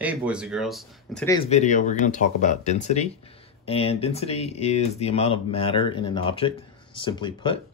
Hey boys and girls, in today's video we're going to talk about density and density is the amount of matter in an object, simply put,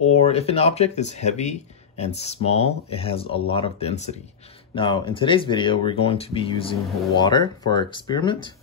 or if an object is heavy and small, it has a lot of density. Now in today's video we're going to be using water for our experiment.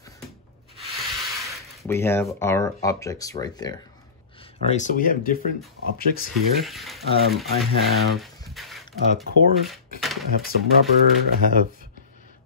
We have our objects right there. All right, so we have different objects here. Um, I have a cork, I have some rubber, I have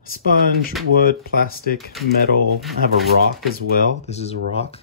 sponge, wood, plastic, metal. I have a rock as well. This is a rock.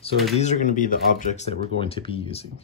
So these are going to be the objects that we're going to be using.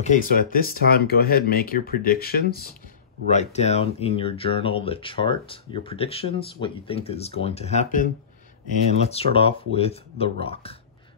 Okay, so at this time, go ahead and make your predictions. Write down in your journal the chart, your predictions, what you think is going to happen. And let's start off with the rock.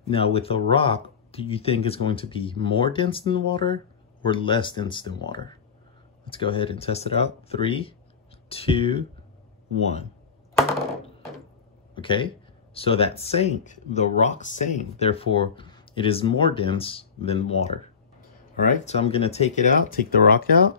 Now with the rock, do you think it's going to be more dense than water or less dense than water? Let's go ahead and test it out. Three, two, one. Okay, so that sank, the rock sank, therefore it is more dense than water. All right, so I'm gonna take it out, take the rock out.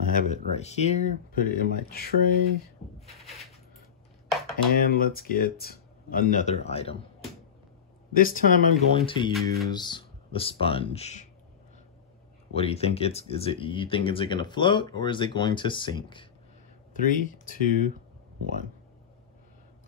I have it right here, put it in my tray. And let's get another item. This time I'm going to use the sponge. What do you think it's, is it, you think is it gonna float or is it going to sink? Three, two, one.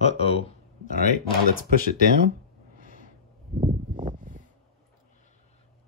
Uh-oh. All right, now let's push it down.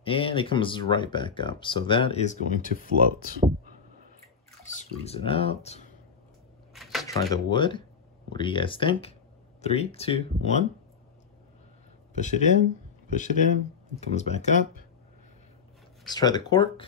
And it comes right back up. So that is going to float. Squeeze it out. Let's try the wood. What do you guys think? Three, two, one. Push it in, push it in. It comes back up. Let's try the cork.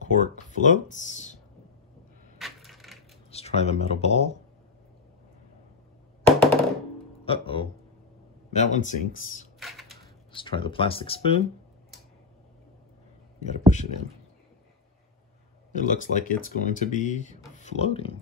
Cork floats. Let's try the metal ball. Uh-oh. That one sinks. Let's try the plastic spoon. You gotta push it in. It looks like it's going to be floating.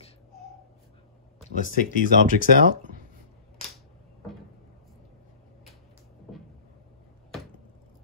Let's take these objects out.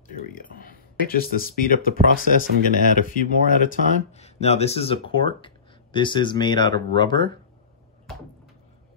There we go. Just to speed up the process, I'm gonna add a few more at a time. Now this is a cork. This is made out of rubber.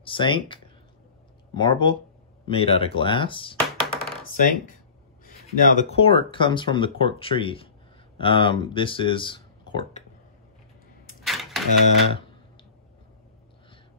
Sank marble made out of glass, sink. Now the cork comes from the cork tree. Um, this is cork. Uh,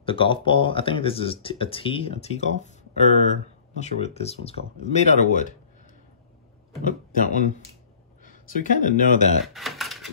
the golf ball, I think this is a tee, a tee golf, or I'm not sure what this one's called. It's made out of wood. Oh, that one. So we kind of know that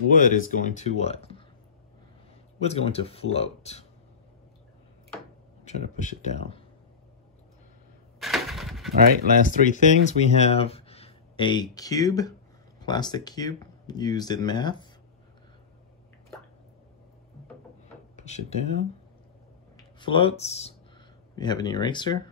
wood is going to what? Wood's going to float. I'm trying to push it down. All right, last three things. We have a cube, plastic cube used in math. Push it down. Floats. We have an eraser.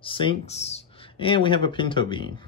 Sinks. And we have a pinto bean.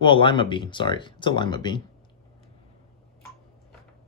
Well, lima bean, sorry. It's a lima bean.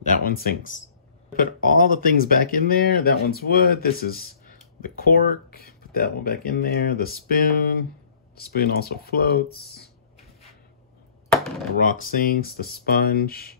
That one sinks. Put all the things back in there. That one's wood. This is the cork. Put that one back in there. The spoon. spoon also floats. The rock sinks. The sponge.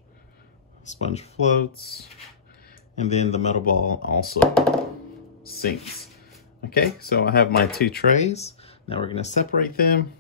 Sponge floats. And then the metal ball also sinks. Okay, so I have my two trays. Now we're going to separate them.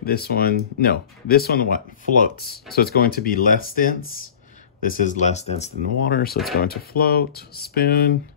This one, no, this one what? Floats. So it's going to be less dense. This is less dense than the water, so it's going to float. Spoon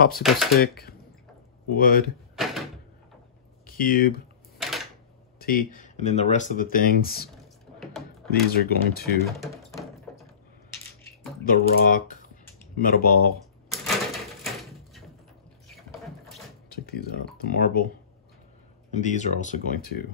popsicle stick, wood, cube, tee, and then the rest of the things, these are going to the rock, metal ball, take these out, the marble, and these are also going to.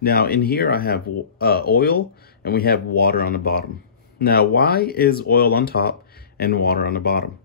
Now in here I have uh, oil and we have water on the bottom. Now why is oil on top and water on the bottom?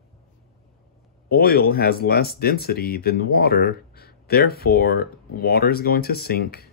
Oil has less density than water, therefore water is going to sink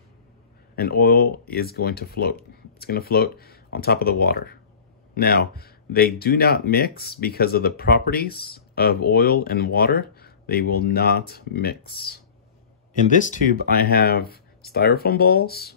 and oil is going to float. It's going to float on top of the water. Now, they do not mix because of the properties of oil and water. They will not mix. In this tube, I have styrofoam balls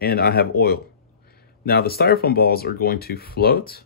and I have oil. Now the styrofoam balls are going to float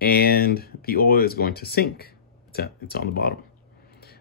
and the oil is going to sink. It's on the bottom.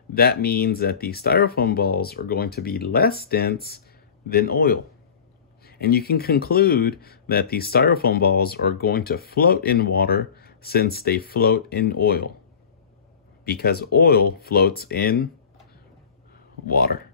That means that the styrofoam balls are going to be less dense than oil. And you can conclude that the styrofoam balls are going to float in water since they float in oil. Because oil floats in water.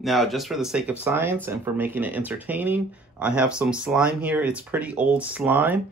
Now, just for the sake of science and for making it entertaining, I have some slime here. It's pretty old slime.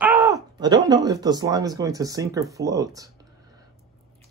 Ah! I don't know if the slime is going to sink or float.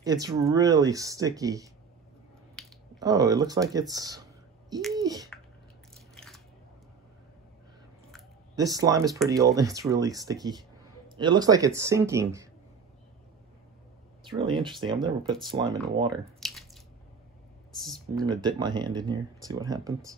It's really sticky. Oh, it looks like it's... Eee. This slime is pretty old and it's really sticky. It looks like it's sinking. It's really interesting. I've never put slime in the water. I'm going to dip my hand in here, see what happens.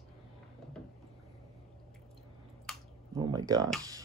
Oh my gosh.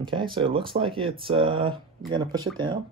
Okay, so it looks like it's, uh, going to push it down.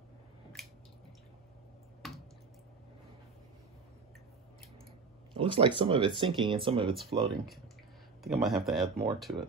It looks like some of it's sinking and some of it's floating. I think I might have to add more to it.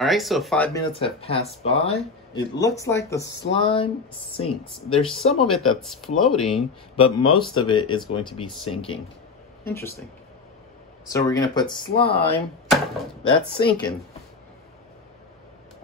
All right, so five minutes have passed by. It looks like the slime sinks. There's some of it that's floating, but most of it is going to be sinking. Interesting. So we're gonna put slime that's sinking.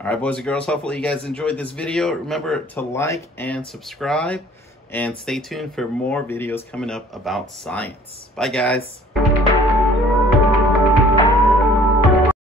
All right, boys and girls, hopefully you guys enjoyed this video. Remember to like and subscribe and stay tuned for more videos coming up about science. Bye, guys.